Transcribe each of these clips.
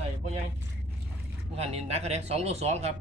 ใส่บ่ใหญ่มันหันนี่หนักแค่ไหนสองโลสองครับ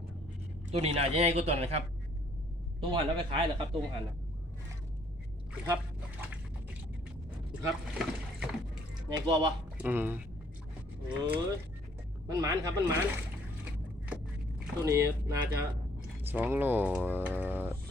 ตัวนี้น่าจะใหญ่กว่าตัวนั้นครับ ตัวหันเอาไปขายเหรอครับตัวหันนะครับครับใหญ่กว่าปะอืมเอ้ยมันหมานครับมันหมานตัวนี้น่าจะสองโล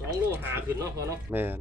สองโลหาขึ้นเนาะพอเนาะแมน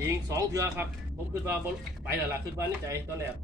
ยิงสองเทือครับ ผมคิดว่าบ่ไปแล้วล่ะคิดว่าในใจตอนแรก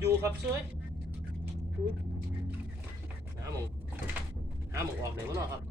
อยู่ครับสวยอุ๊ย หาหมองหาหมองออกเลยมั้งเนาะครับ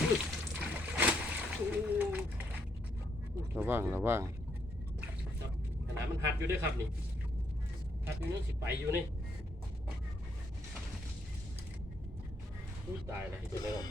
อุ๊ยอู้ระวังระวังขนาดมันหัดอยู่ด้วยครับนี่หัดอยู่นี่สิไปอยู่นี่อุ้ยตายแล้วที่จะได้ออก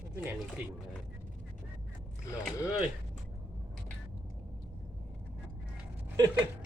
มันคือแหนนจริงๆเลยหน่องเอ้ย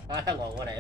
หาทางออกว่าไหน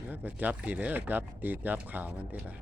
เอ้ยก็จับทีเด้อจับตีจับขาวมันทีละ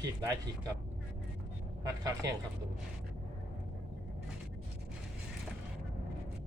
ผิดหลายผิดครับหัดคาแข้งครับตรงนี้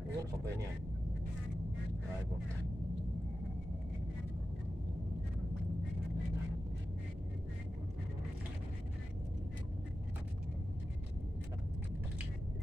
เงื่อนเข้าไปเนี่ยตายบอก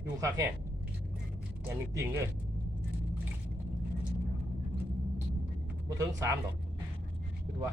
ดูคาแข้งยั นจริงๆเลยมาถึงสามดอกคิดว่า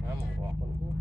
หาหมองออกคนพูด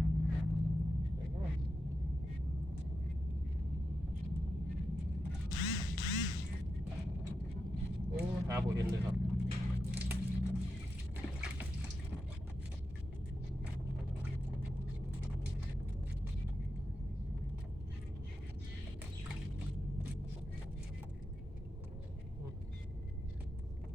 โอ้หาบ่เห็นเลยครับ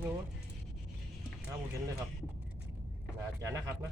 โน้หาบ่เห็นเลยครับน่าจะนะครับนะ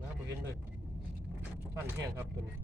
นะบริเวณเลยฟันแห้งครับตัวนี้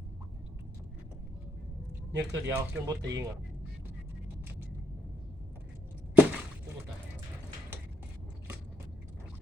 เนี่ยตัวเดียวจนบดตีงอะโอ้ตาย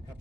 ครับ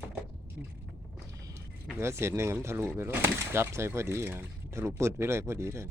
เหลือเศษหนึ่งมันทะลุไปแล้วจับใส่พอดีอะทะลุปึดไปเลยพอดีเลย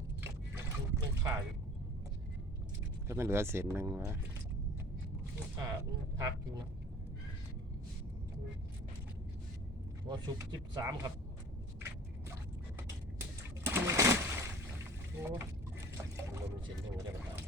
ยังขาอยู่ถ้ามันเหลือเศษหนึ่งวะ ยังขามันพักอยู่นะว่าชุบสิบสามครับโอ้เราเป็นเส้นตรงนี้ได้ไหมครับ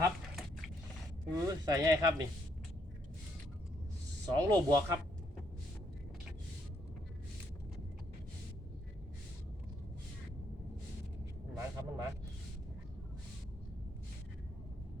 ครับเออใส่ไงครับนี่สองโลบวกครับ มันมาครับมันมา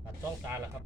ตัด ช่องตาแล้วครับ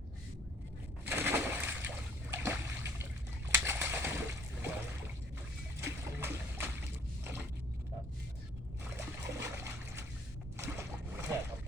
แค่ครับ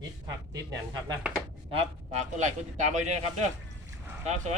ติดผักติดแน่นครับนะครับ ฝากกดไลค์กดติดตามไว้ด้วยนะครับเด้อครับสวัสดี